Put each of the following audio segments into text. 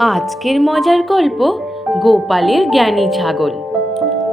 আজকের মজার গল্প গোপালের জ্ঞানী ছাগল।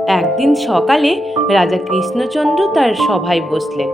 একদিন সকালে রাজা কৃষ্ণচন্দ্র তার সভায় বসলেন।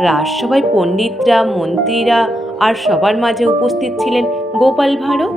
রাজসভায় পণ্ডিতরা, মন্ত্রীরা আর সবার মাঝে উপস্থিত ছিলেন গোপাল ভাঁড়ও।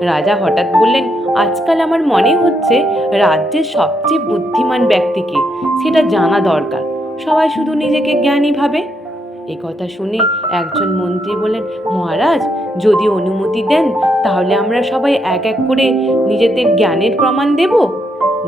রাজা হঠাৎ বললেন, আজকাল আমার মনে হচ্ছে রাজ্যের সবচেয়ে বুদ্ধিমান ব্যক্তিকে সেটা জানা দরকার। সবাই শুধু নিজেকে জ্ঞানী ভাবে? এ কথা শুনে একজন মন্ত্রী বললেন, মহারাজ, যদি অনুমতি দেন তাহলে আমরা সবাই এক এক করে নিজেদের জ্ঞানের প্রমাণ দেব?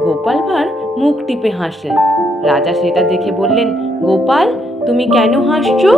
গোপাল ভাঁড় মুখ টিপে হাসলেন। রাজা সেটা দেখে বললেন, গোপাল, তুমি কেন হাসছো?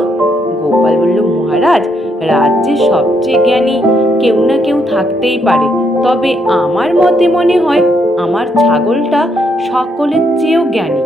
গোপাল বলল, মহারাজ রাজ্যের সবচেয়ে জ্ঞানী কেউ না কেউ থাকতেই পারে। তবে আমার মতে মনে হয়, আমার ছাগলটা সকলের চেয়েও জ্ঞানী।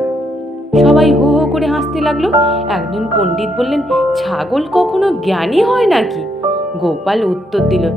সবাই হো হো করে হাসতে লাগল। একজন পণ্ডিত বললেন, ছাগল কখনো জ্ঞানী হয় নাকি? গোপাল উত্তর দিল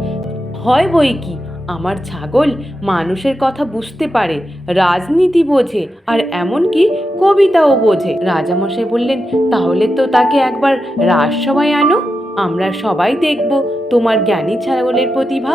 হয় বই কি? আমার ছাগল মানুষের কথা বুঝতে পারে, রাজনীতি বোঝে আর এমনকি কবিতাও বোঝে। রাজামশাই বললেন, তাহলে তো তাকে একবার রাজসভায় আনো, আমরা সবাই দেখব তোমার জ্ঞানী ছাগলের প্রতিভা।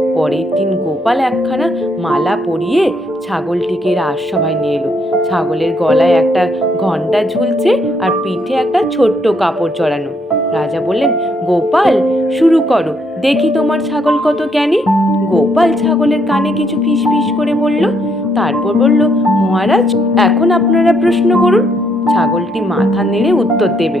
পরের দিন গোপাল একখানা মালা পরিয়ে ছাগলটিকে রাজসভায় নিয়ে এলো। ছাগলের গলায় একটা ঘণ্টা ঝুলছে আর পিঠে একটা ছোট্ট কাপড় চড়ানো রাজা বললেন, গোপাল, শুরু করো। দেখি তোমার ছাগল কত জ্ঞানী? গোপাল ছাগলের কানে কিছু ফিস ফিস করে বলল, তারপর বলল, মহারাজ, এখন আপনারা প্রশ্ন করুন। ছাগলটি মাথা নেড়ে উত্তর দেবে।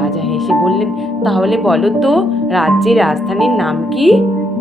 রাজা হেসে বললেন, তাহলে বলো তো, রাজ্যের রাজধানীর নাম কি?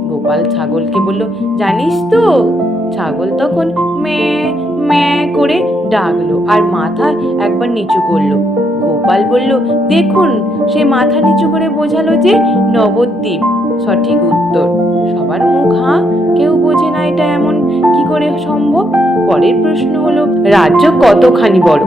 গোপাল ছাগলকে বলল, জানিস তো। ছাগল তখন, মে মে করে ডাকলো আর মাথা একবার নিচু করল। গোপাল বলল, দেখুন, সে মাথা নিচু করে বোঝালো যে নবদ্বীপ। সঠিক উত্তর। সবার মুখ, হাঁ? কেউ বোঝে না এটা এমন কি করে সম্ভব? পরের প্রশ্ন হলো, রাজ্য কতখানি বড়?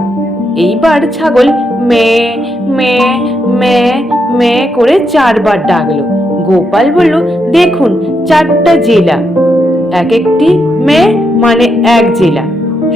এইবার ছাগল মে মে মে মে করে চারবার ডাকলো। গোপাল বলল, দেখুন, চারটা জেলা। এক একটি মে মানে এক জেলা।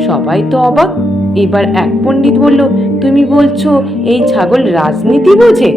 সবাই তো অবাক। এবার এক পণ্ডিত বলল, তুমি বলছো এই ছাগল রাজনীতি বোঝে?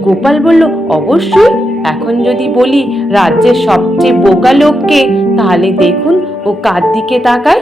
গোপাল বলল, অবশ্যই। এখন যদি বলি রাজ্যের সবচেয়ে বোকা লোককে, তাহলে দেখুন ও কার দিকে তাকায়।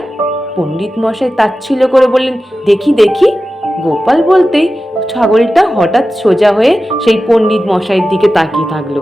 পণ্ডিত মশাই তাচ্ছিল করে বললেন, দেখি দেখি। গোপাল বলতেই ছাগলটা হঠাৎ সোজা হয়ে সেই পণ্ডিত মশাইয়ের দিকে তাকিয়ে থাকল।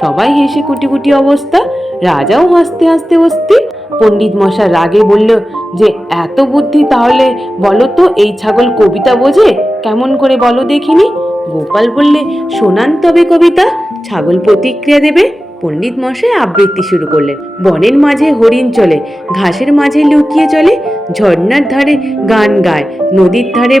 সবাই হেসে কুটি কুটি অবস্থা। রাজাও হাসতে হাসতে অস্থির। পণ্ডিত মশাই রাগে বলল, যে এত বুদ্ধি তাহলে বলো তো এই ছাগল কবিতা বোঝে? কেমন করে বলো দেখিনি? গোপাল বললে, শোনান তবে কবিতা, ছাগল প্রতিক্রিয়া দেবে। পণ্ডিত মশাই আবৃত্তি শুরু করলেন। বনের মাঝে হরিণ চলে, ঘাসের মাঝে লুকিয়ে চলে, ঝর্ণার ধারে গান গায়, নদীর ধারে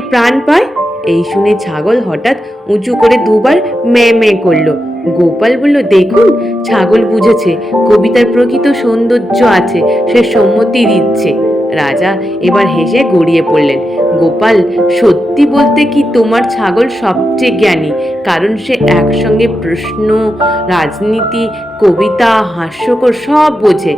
প্রাণ পায়। এই শুনে ছাগল হঠাৎ উঁচু করে দুবার মে মে করল। গোপাল বলল, দেখুন, ছাগল বুঝেছে, কবিতার প্রকৃত সৌন্দর্য আছে, সে সম্মতি দিচ্ছে। রাজা এবার হেসে গড়িয়ে পড়লেন, গোপাল, সত্যি বলতে কি তোমার ছাগল সবচেয়ে জ্ঞানী? কারণ সে একসঙ্গে প্রশ্ন, রাজনীতি, কবিতা, হাস্যকর সব বোঝে।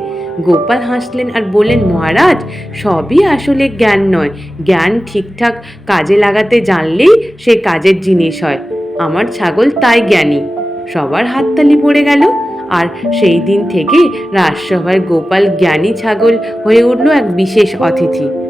গোপাল হাসলেন আর বললেন, মহারাজ, সবই আসলে জ্ঞান নয়। জ্ঞান ঠিকঠাক কাজে লাগাতে জানলেই সে কাজের জিনিস হয়। আমার ছাগল তাই জ্ঞানী। সবার হাততালি পড়ে গেল। আর সেই দিন থেকে রাজসভায় গোপাল জ্ঞানী ছাগল হয়ে উঠল এক বিশেষ অতিথি।